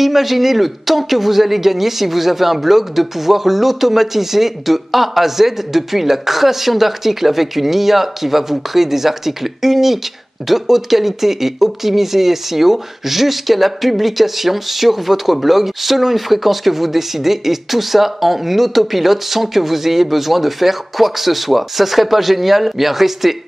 Imaginez le temps que vous allez gagner si vous avez un blog de pouvoir l'automatiser de A à Z depuis la création d'articles avec une IA qui va vous créer des articles uniques de haute qualité et optimiser SEO jusqu'à la publication sur votre blog selon une fréquence que vous décidez et tout ça en autopilote sans que vous ayez besoin de faire quoi que ce soit. Ça serait pas génial? Bien restez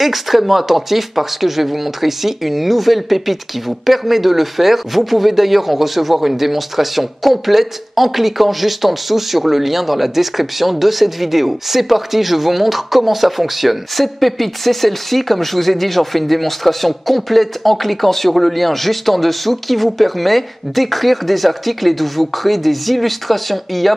extrêmement attentif parce que je vais vous montrer ici une nouvelle pépite qui vous permet de le faire. Vous pouvez d'ailleurs en recevoir une démonstration complète en cliquant juste en dessous sur le lien dans la description de cette vidéo. C'est parti, je vous montre comment ça fonctionne. Cette pépite c'est celle-ci, comme je vous ai dit j'en fais une démonstration complète en cliquant sur le lien juste en dessous qui vous permet d'écrire des articles et de vous créer des illustrations IA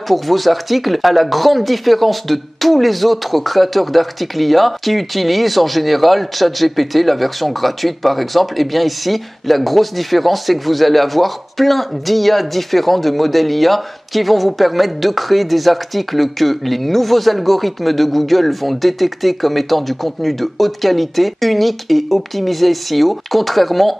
pour vos articles. À la grande différence de tous les autres créateurs d'articles IA qui utilisent en général ChatGPT, la version gratuite par exemple. Et eh bien ici, la grosse différence c'est que vous allez avoir plein d'IA différents de modèles IA qui vont vous permettre de créer des articles que les nouveaux algorithmes de Google vont détecter comme étant du contenu de haute qualité, unique et optimisé SEO, contrairement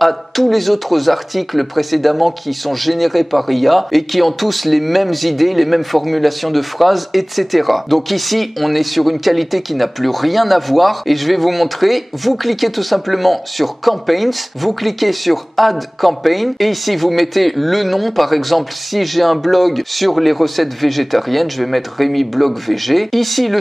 à tous les autres articles précédemment qui sont générés par IA et qui ont tous les mêmes idées, les mêmes formulations de phrases, etc. Donc ici, on est sur une qualité qui n'a plus rien à voir et je vais vous montrer. Vous cliquez tout simplement sur Campaigns, vous cliquez sur Add Campaign et ici vous mettez le nom, par exemple si j'ai un blog sur les recettes végétariennes, je vais mettre Rémi Blog VG. Ici, le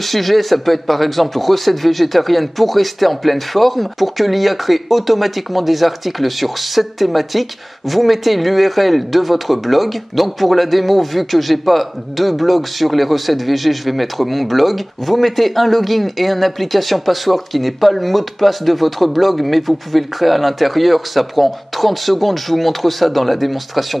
sujet, ça peut être par exemple recettes végétariennes pour rester en pleine forme. Pour que l'IA crée automatiquement des articles sur cette thématique, vous mettez l'URL de votre blog. Donc pour la démo, vu que j'ai pas deux blogs sur les recettes VG, je vais mettre mon blog. Vous mettez un login et une application password qui n'est pas le mot de passe de votre blog, mais vous pouvez le créer à l'intérieur. Ça prend 30 secondes, je vous montre ça dans la démonstration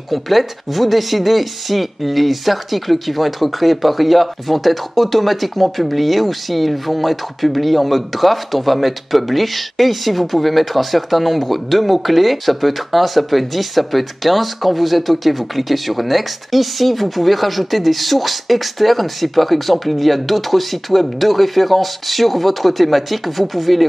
complète. Vous décidez si les articles qui vont être créés par IA vont être automatiquement publiés ou s'ils vont être publiés en mode draft, on va mettre publish. Et ici, vous pouvez mettre un certain nombre de mots-clés. Ça peut être 1, ça peut être 10, ça peut être 15. Quand vous êtes OK, vous cliquez sur Next. Ici, vous pouvez rajouter des sources externes. Si par exemple, il y a d'autres sites web de référence sur votre thématique, vous pouvez les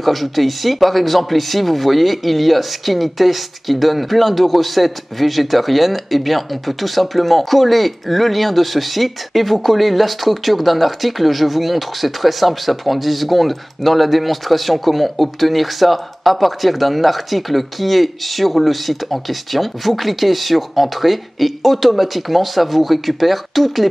rajouter ici. Par exemple, ici, vous voyez, il y a Skinny Test qui donne plein de recettes végétariennes. Eh bien, on peut tout simplement coller le lien de ce site et vous collez la structure d'un article. Je vous montre, c'est très simple, ça prend 10 secondes dans la démonstration comment obtenir ça à partir d'un article qui est sur le site en question. Vous cliquez sur Entrée et automatiquement ça vous récupère toutes les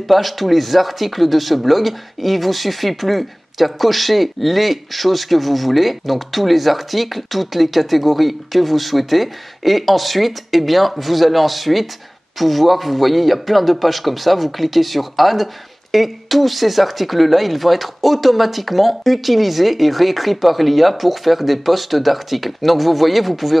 pages, tous les articles de ce blog. Il vous suffit plus qu'à cocher les choses que vous voulez, donc tous les articles, toutes les catégories que vous souhaitez, et ensuite, eh bien, vous allez ensuite pouvoir, vous voyez, il y a plein de pages comme ça, vous cliquez sur Add et tous ces articles-là, ils vont être automatiquement utilisés et réécrits par l'IA pour faire des posts d'articles. Donc vous voyez, vous pouvez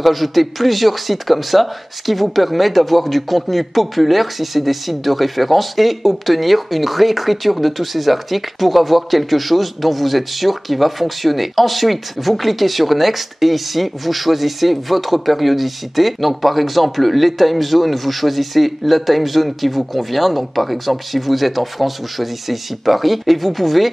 rajouter plusieurs sites comme ça, ce qui vous permet d'avoir du contenu populaire si c'est des sites de référence et obtenir une réécriture de tous ces articles pour avoir quelque chose dont vous êtes sûr qui va fonctionner. Ensuite, vous cliquez sur Next et ici, vous choisissez votre périodicité. Donc par exemple, les time zones, vous choisissez la time zone qui vous convient. Donc par exemple, si vous êtes en France, vous choisissez choisissez Paris et vous pouvez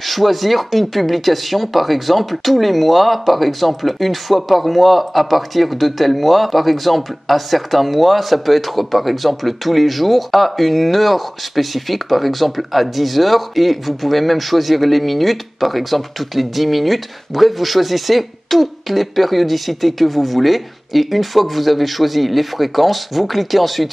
choisir une publication par exemple tous les mois, par exemple une fois par mois à partir de tel mois, par exemple à certains mois, ça peut être par exemple tous les jours à une heure spécifique, par exemple à 10 heures et vous pouvez même choisir les minutes, par exemple toutes les 10 minutes. Bref, vous choisissez toutes les périodicités que vous voulez. Et une fois que vous avez choisi les fréquences, vous cliquez ensuite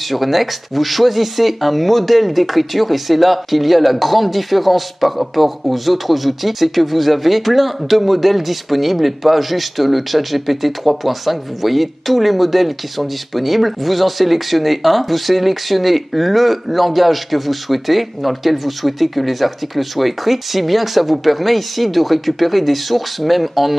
sur Next, vous choisissez un modèle d'écriture. Et c'est là qu'il y a la grande différence par rapport aux autres outils, c'est que vous avez plein de modèles disponibles et pas juste le chat GPT 3.5, vous voyez tous les modèles qui sont disponibles, vous en sélectionnez un, vous sélectionnez le langage que vous souhaitez, dans lequel vous souhaitez que les articles soient écrits, si bien que ça vous permet ici de récupérer des sources même en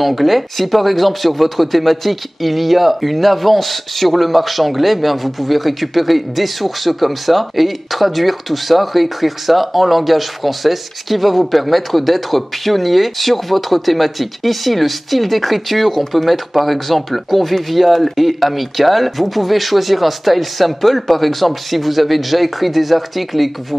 anglais. Si par exemple sur votre thématique il y a une avance sur le marché anglais, bien vous pouvez récupérer des sources comme ça et traduire tout ça, réécrire ça en langage français, ce qui va vous permettre d'être pionnier sur votre thématique. Ici, le style d'écriture, on peut mettre par exemple convivial et amical. Vous pouvez choisir un style simple, par exemple si vous avez déjà écrit des articles et que vous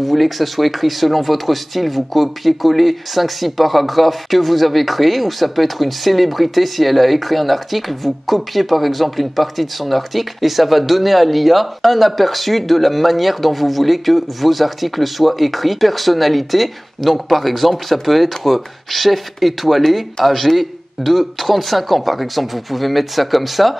voulez que ça soit écrit selon votre style, vous copiez-coller 5-6 paragraphes que vous avez créés, ou ça peut être une célébrité s'il elle a écrit un article, vous copiez par exemple une partie de son article et ça va donner à l'IA un aperçu de la manière dont vous voulez que vos articles soient écrits. Personnalité, donc par exemple, ça peut être chef étoilé, âgé de 35 ans par exemple. Vous pouvez mettre ça comme ça.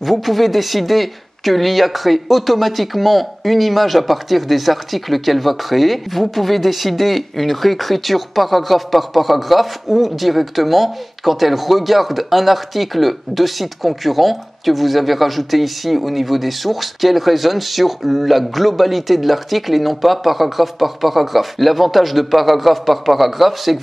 Vous pouvez décider l'IA crée automatiquement une image à partir des articles qu'elle va créer. Vous pouvez décider une réécriture paragraphe par paragraphe ou directement, quand elle regarde un article de site concurrent que vous avez rajouté ici au niveau des sources, qu'elle résonne sur la globalité de l'article et non pas paragraphe par paragraphe. L'avantage de paragraphe par paragraphe, c'est que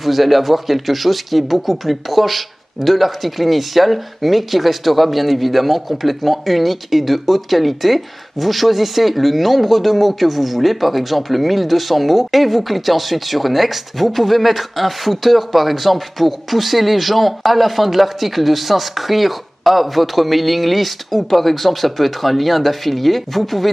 vous allez avoir quelque chose qui est beaucoup plus proche de l'article initial, mais qui restera bien évidemment complètement unique et de haute qualité. Vous choisissez le nombre de mots que vous voulez, par exemple 1200 mots, et vous cliquez ensuite sur Next. Vous pouvez mettre un footer, par exemple, pour pousser les gens à la fin de l'article de s'inscrire à votre mailing list ou par exemple ça peut être un lien d'affilié. Vous pouvez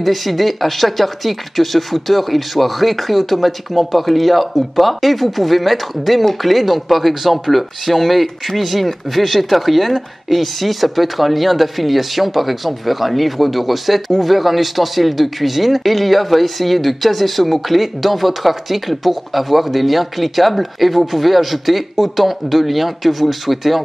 décider à chaque article que ce footer il soit réécrit automatiquement par l'IA ou pas et vous pouvez mettre des mots clés donc par exemple si on met cuisine végétarienne et ici ça peut être un lien d'affiliation par exemple vers un livre de recettes ou vers un ustensile de cuisine et l'IA va essayer de caser ce mot clé dans votre article pour avoir des liens cliquables et vous pouvez ajouter autant de liens que vous le souhaitez en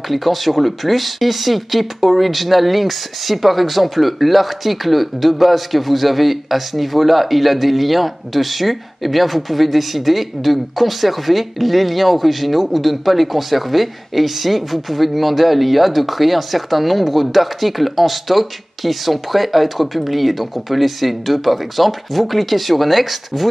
cliquant sur le plus. Ici keep original links, si par exemple l'article de base que vous avez à ce niveau-là, il a des liens dessus, eh bien vous pouvez décider de conserver les liens originaux ou de ne pas les conserver. Et ici, vous pouvez demander à l'IA de créer un certain nombre d'articles en stock qui sont prêts à être publiés. Donc on peut laisser deux par exemple. Vous cliquez sur Next, vous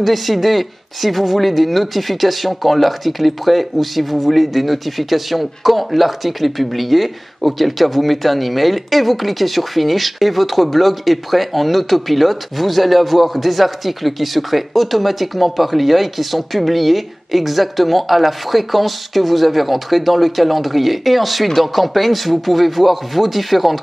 décidez si vous voulez des notifications quand l'article est prêt ou si vous voulez des notifications quand l'article est publié, auquel cas vous mettez un email et vous cliquez sur Finish et votre blog est prêt en autopilote. Vous allez avoir des articles qui se créent automatiquement par l'IA et qui sont publiés exactement à la fréquence que vous avez rentré dans le calendrier. Et ensuite, dans Campaigns, vous pouvez voir vos différentes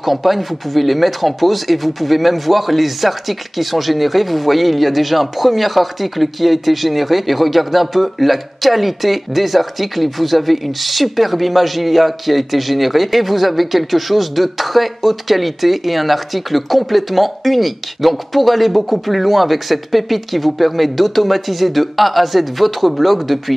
campagnes, vous pouvez les mettre en pause et vous pouvez même voir les articles qui sont générés. Vous voyez, il y a déjà un premier article qui a été généré et regardez un peu la qualité des articles. Vous avez une superbe image IA qui a été générée et vous avez quelque chose de très haute qualité et un article complètement unique. Donc, pour aller beaucoup plus loin avec cette pépite qui vous permet d'automatiser de A à Z votre blog, de depuis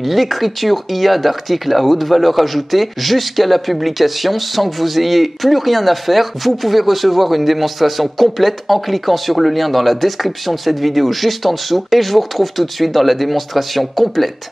l'écriture IA d'articles à haute valeur ajoutée jusqu'à la publication sans que vous ayez plus rien à faire. Vous pouvez recevoir une démonstration complète en cliquant sur le lien dans la description de cette vidéo juste en dessous et je vous retrouve tout de suite dans la démonstration complète.